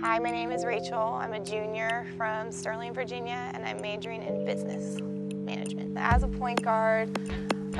Hi, my name is Rachael. I'm a junior from Sterling, Virginia, and I'm majoring in business management. As a point guard,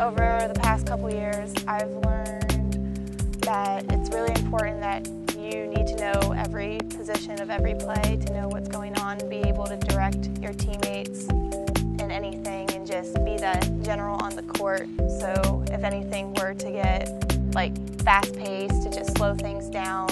over the past couple years, I've learned that it's really important that you need to know every position of every play to know what's going on, be able to direct your teammates in anything, and just be the general on the court. So if anything were to get like fast paced, to just slow things down,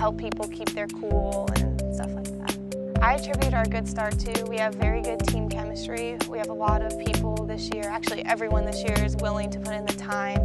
help people keep their cool and stuff like that. I attribute our good start to we have very good team chemistry. We have a lot of people this year, actually everyone this year is willing to put in the time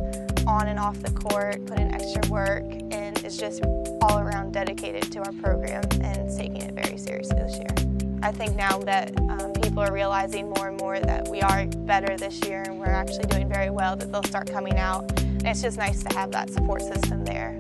on and off the court, put in extra work, and is just all around dedicated to our program and taking it very seriously this year. I think now that um, people are realizing more and more that we are better this year and we're actually doing very well, that they'll start coming out. And it's just nice to have that support system there,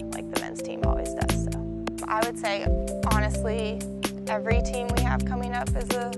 would say, honestly, every team we have coming up is a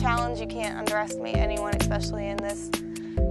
challenge. You can't underestimate anyone, especially in this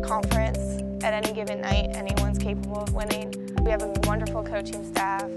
conference. At any given night, anyone's capable of winning. We have a wonderful coaching staff.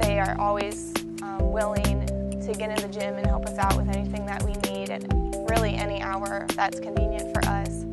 They are always um, willing to get in the gym and help us out with anything that we need at really any hour that's convenient for us.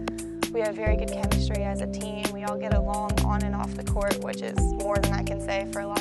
We have very good chemistry as a team. We all get along on and off the court, which is more than I can say for a lot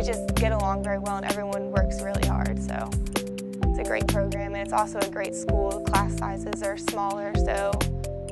we just get along very well and everyone works really hard. So it's a great program and it's also a great school. The class sizes are smaller, so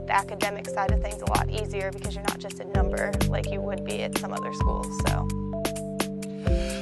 the academic side of things a lot easier because you're not just a number like you would be at some other schools. So.